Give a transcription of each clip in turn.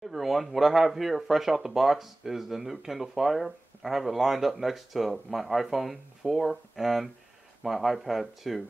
Hey everyone, what I have here fresh out the box is the new Kindle Fire. I have it lined up next to my iPhone 4 and my iPad 2.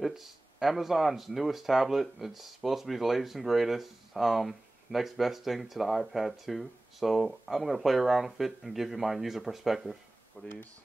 It's Amazon's newest tablet. It's supposed to be the latest and greatest, um, next best thing to the iPad 2. So I'm going to play around with it and give you my user perspective for these.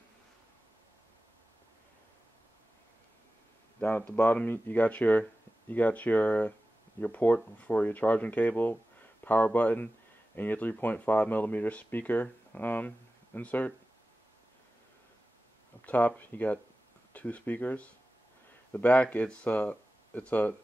Down at the bottom, you got your you got your your port for your charging cable, power button, and your 3.5 millimeter speaker um, insert. Up top, you got two speakers. The back, it's uh, it's a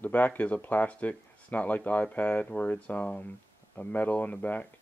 the back is a plastic. It's not like the iPad where it's um a metal in the back.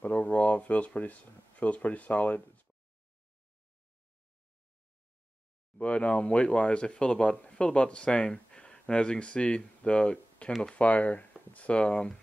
But overall, it feels pretty feels pretty solid. But um, weight wise, I feel about I feel about the same. And as you can see, the Kindle Fire, it's um,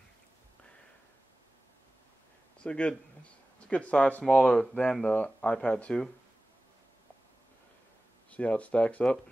it's a good it's a good size, smaller than the iPad 2. See how it stacks up.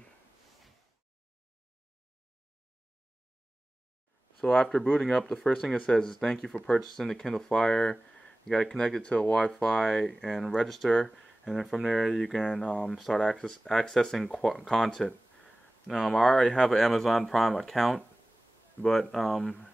So after booting up, the first thing it says is thank you for purchasing the Kindle Fire. You got to connect it to Wi-Fi and register, and then from there you can um, start access accessing content. Um, I already have an Amazon Prime account, but um,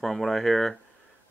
from what I hear,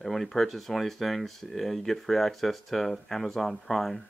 when you purchase one of these things, you get free access to Amazon Prime.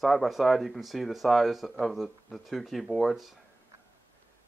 Side by side, you can see the size of the, the two keyboards.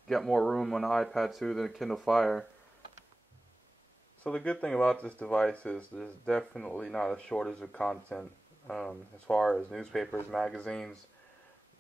Get more room on the iPad 2 than the Kindle Fire. So the good thing about this device is there's definitely not a shortage of content um, as far as newspapers, magazines,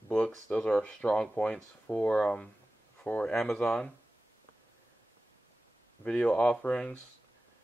books. Those are strong points for um, for Amazon. Video offerings.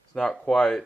It's not quite.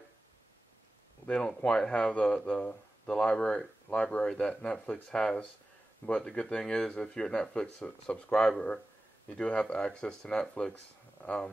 They don't quite have the the, the library library that Netflix has. But the good thing is, if you're a Netflix subscriber, you do have access to Netflix. Um,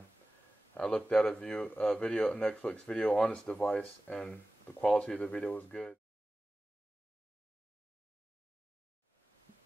I looked at a view a video a Netflix video on this device, and the quality of the video was good.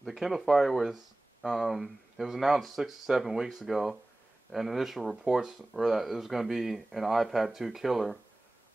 the Kindle Fire was um, it was announced six to seven weeks ago, and initial reports were that it was going to be an iPad 2 killer.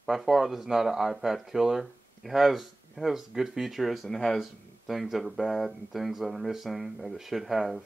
By far, this is not an iPad killer. It has it has good features and it has things that are bad and things that are missing that it should have.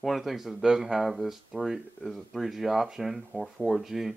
One of the things that it doesn't have is three is a 3G option or 4G.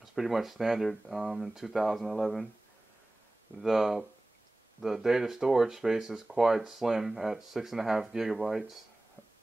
It's pretty much standard um, in 2011. The the data storage space is quite slim at six and a half gigabytes.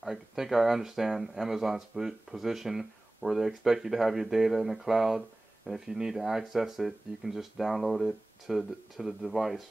I think I understand Amazon's position where they expect you to have your data in the cloud, and if you need to access it, you can just download it to the, to the device.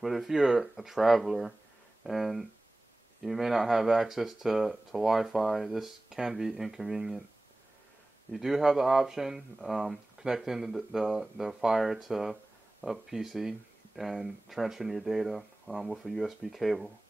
But if you're a traveler and you may not have access to, to Wi-Fi, this can be inconvenient. You do have the option um, connecting the, the the Fire to a PC and transferring your data um, with a USB cable.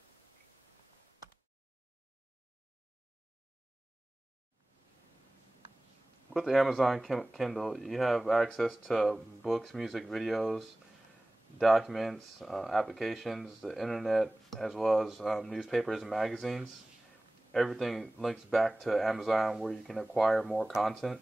With the Amazon Kindle, you have access to books, music, videos, documents, uh, applications, the internet, as well as um, newspapers and magazines. Everything links back to Amazon where you can acquire more content.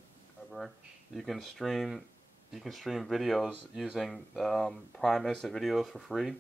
You can stream you can stream videos using um, Prime Instant Videos for free.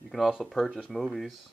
You can also purchase movies.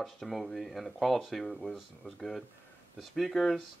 Watched the movie and the quality was was good. The speakers,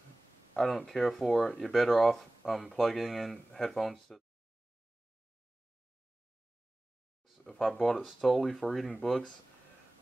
I don't care for. You're better off um, plugging in headphones. To if I bought it solely for reading books,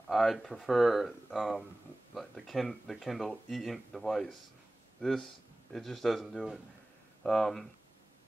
I'd prefer um, like the kin the Kindle e-ink device. This it just doesn't do it. Um,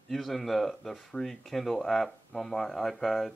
using the the free Kindle app on my iPad,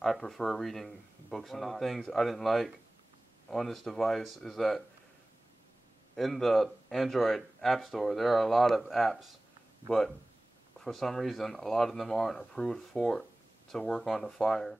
I prefer reading books. One of the things I didn't like on this device is that in the Android App Store there are a lot of apps, but for some reason a lot of them aren't approved for to work on the Fire.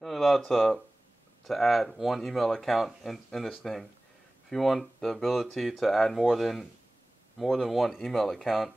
You're allowed to to add one email account in, in this thing. If you want the ability to add more than more than one email account,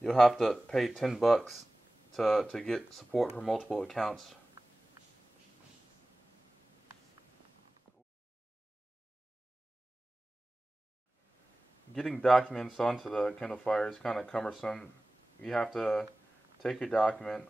you'll have to pay ten bucks to to get support for multiple accounts getting documents onto the Kindle Fire is kind of cumbersome. You have to take your document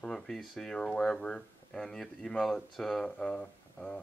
from a PC or wherever, and you have to email it to uh, uh,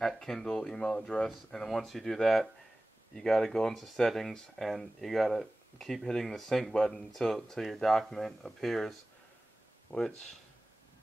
at Kindle email address. And then once you do that, you got to go into settings and you got to keep hitting the sync button until, until your document appears, which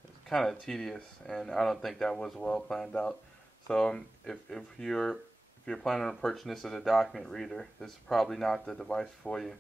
is kind of tedious, and I don't think that was well planned out. So um, if, if you're if you're planning on purchasing this as a document reader, this is probably not the device for you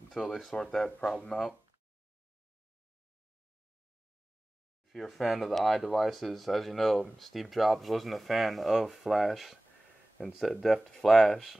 until they sort that problem out. If you're a fan of the iDevices, as you know, Steve Jobs wasn't a fan of Flash and said deaf to Flash.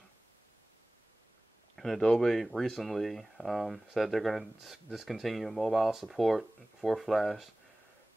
And Adobe recently um, said they're going to discontinue mobile support for Flash.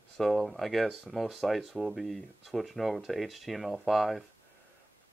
So I guess most sites will be switching over to HTML5.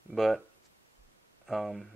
But um,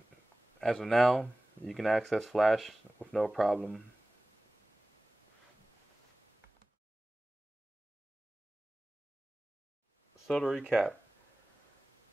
as of now, you can access Flash with no problem. So to recap,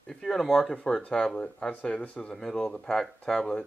if you're in the market for a tablet, I'd say this is a middle of the pack tablet.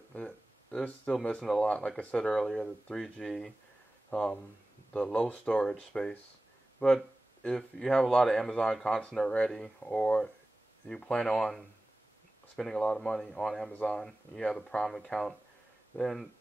They're still missing a lot, like I said earlier, the 3G, um, the low storage space. But if you have a lot of Amazon content already, or you plan on spending a lot of money on Amazon, you have the Prime account, then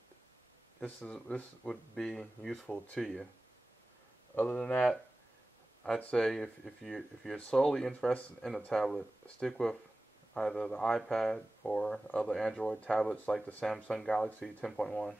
this is this would be useful to you. Other than that, I'd say if, if you if you're solely interested in a tablet, stick with either the iPad or other Android tablets like the Samsung Galaxy 10.1.